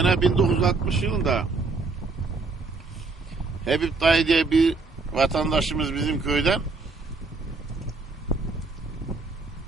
Sene 1960 yılında Habib Dayı diye bir vatandaşımız bizim köyden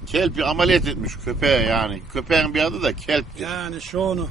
kelpi ameliyat etmiş köpeğe yani. Köpeğin bir adı da kelpti. Yani şunu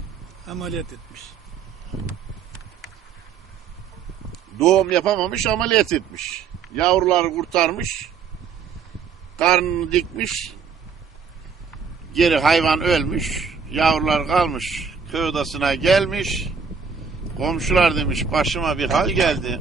ameliyat etmiş. Doğum yapamamış ameliyat etmiş. Yavruları kurtarmış. Karnını dikmiş. Geri hayvan ölmüş. Yavrular kalmış. Köy odasına gelmiş. Komşular demiş başıma bir hal geldi.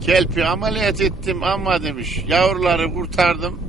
Kelpi ameliyat ettim ama demiş. Yavruları kurtardım.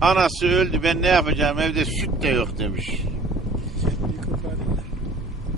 Anası öldü ben ne yapacağım evde süt de yok demiş.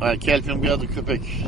Ha, Kelpin bir adı köpek.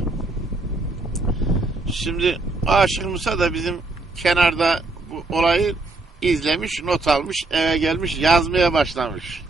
Şimdi Aşık Musa da bizim kenarda bu olayı izlemiş, not almış, eve gelmiş, yazmaya başlamış.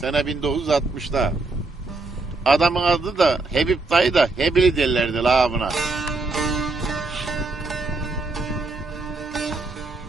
Sene 1960'da. Adamın adı da Hebib dayı da Hebili derlerdi la buna.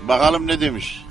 Bakalım ne demiş.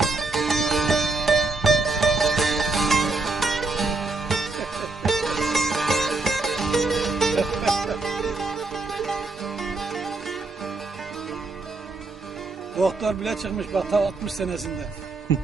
Doktor bile çıkmış bak ta 60 senesinde.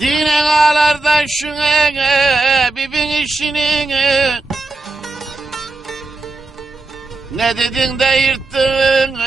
Dine ağlardan şuna bibin işini Ne dedin de yırttın?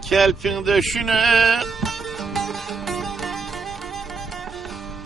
Kelpin döşünü.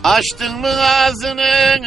Açtın mı ağzını?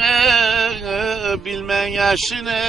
Bilmen yaşını.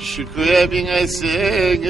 Şu köye binesin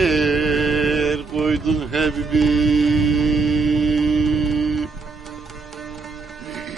koydun hebibi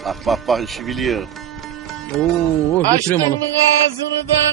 Bak bak bak işi biliyor. Oo, götürüyorum onu. ağzını da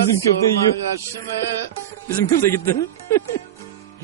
Bizim köfte yiyor. yaşını. Bizim köfte gitti.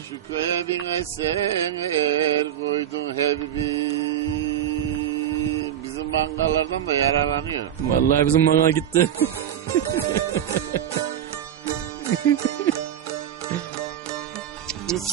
Şu köye binesin er koydun hebibi Bizim mangallardan da yararlanıyor. Vallahi bizim manga gitti.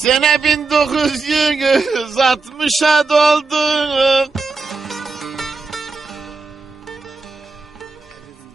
Sene 1960'a doldu.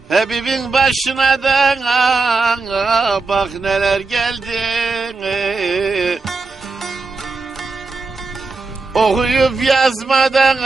Habibin başına da bak neler geldi. Okuyup yazmadan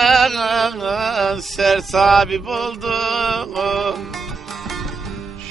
sersabip oldu.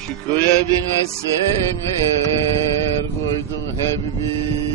Şu köye binesin er koydun Habibim.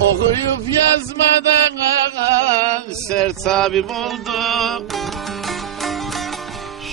Okuyup yazmadan sert tabip oldu.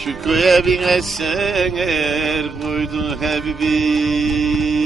Şu köye binesin er koydun Habibim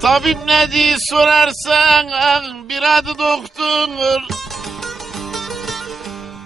Tabip ne diye sorarsan bir adı doktor.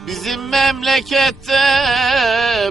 Bizim memlekette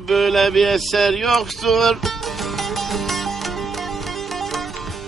böyle bir eser yoktur.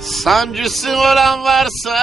Sancısı olan varsa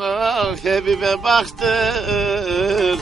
ah, Hebibe baktır.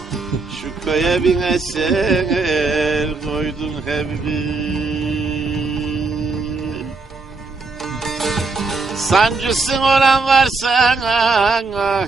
Şu köye bir eser koydun Hebibim. Sancısın olan varsa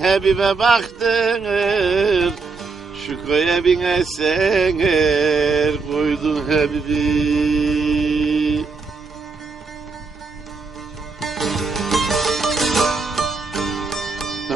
Hebibe baktır. Şu köye bin eser koydun Hebibi.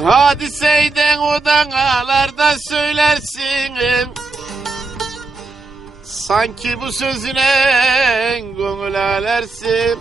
Hadiseyden odangalarda söylersin Sanki bu sözüne gönül alersin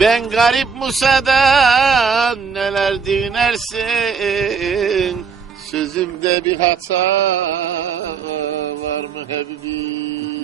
Ben garip Musa'dan neler dinlersin Sözümde bir hata var mı Habibim?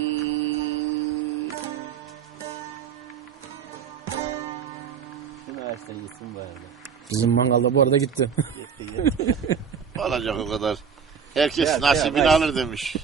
Bizim mangalda bu arada gitti. Olacak o kadar. Herkes Ya, nasibini ya, alır demiş.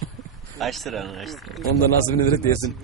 Kaç lira kaç lira? Onda nasibini verip yesin.